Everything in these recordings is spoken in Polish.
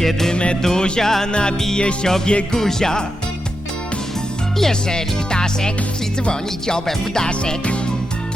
kiedy meduzia nabije sobie guzia. Jeżeli ptaszek przydzwoni dziobem w daszek.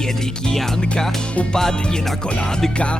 Kiedy kijanka upadnie na kolanka.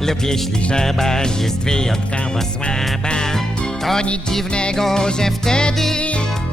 Lub jeśli żaba jest wyjątkowo słaba. To nic dziwnego, że wtedy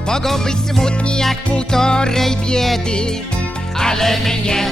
Mogą być smutni jak półtorej biedy. Ale my nie,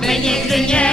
my nigdy nie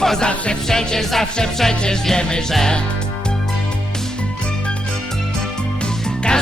Bo zawsze przecież, zawsze przecież wiemy, że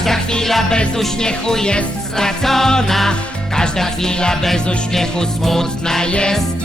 Każda chwila bez uśmiechu jest stracona. Każda chwila bez uśmiechu smutna jest.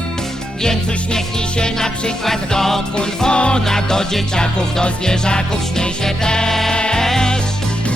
Więc uśmiechnij się na przykład do kulfona Do dzieciaków, do zwierzaków, śmiej się też.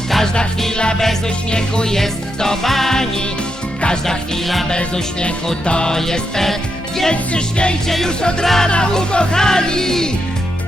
Każda chwila bez uśmiechu jest do bani. Każda chwila bez uśmiechu to jest pek Więc się śmiejcie już od rana, ukochani!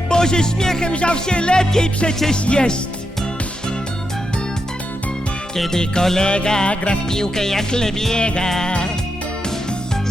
Bo ze śmiechem zawsze lepiej przecież jest. Kiedy kolega gra w piłkę jak lebiega.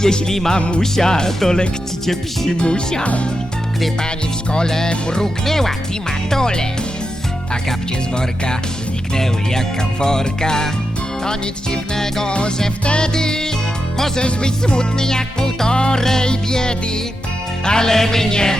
Jeśli mamusia, to lekcicie psimusia. Gdy pani w szkole mrugnęła timatole A kapcie z worka zniknęły jak kamforka. To nic dziwnego, że wtedy Możesz być smutny jak półtorej biedy. Ale my nie,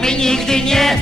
my nigdy nie.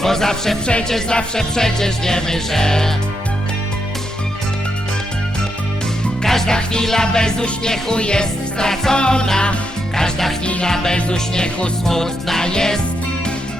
Bo zawsze przecież, zawsze przecież wiemy, że Każda chwila bez uśmiechu jest stracona. Każda chwila bez uśmiechu smutna jest.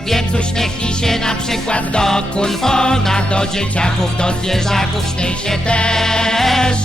Więc uśmiechnij się na przykład do kulfona Do dzieciaków, do zwierzaków, śmiej się też.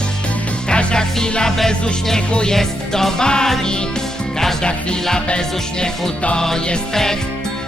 Każda chwila bez uśmiechu jest do bani. Każda chwila bez uśmiechu to jest pech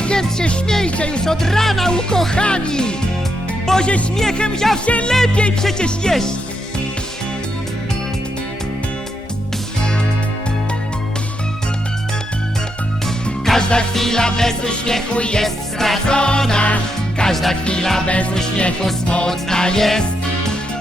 Więc się śmiejcie już od rana, ukochani Bo ze śmiechem zawsze lepiej przecież jest. Każda chwila bez uśmiechu jest stracona. Każda chwila bez uśmiechu smutna jest.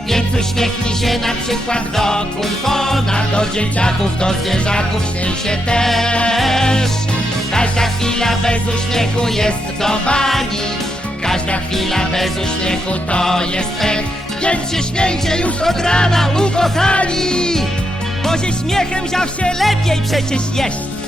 Więc uśmiechnij się na przykład do kulfona Do dzieciaków, do zwierzaków, śmiej się też. Każda chwila bez uśmiechu jest do bani. Każda chwila bez uśmiechu to jest pech. Więc się śmiejcie już od rana, ukochani! Bo ze śmiechem zawsze lepiej przecież jest.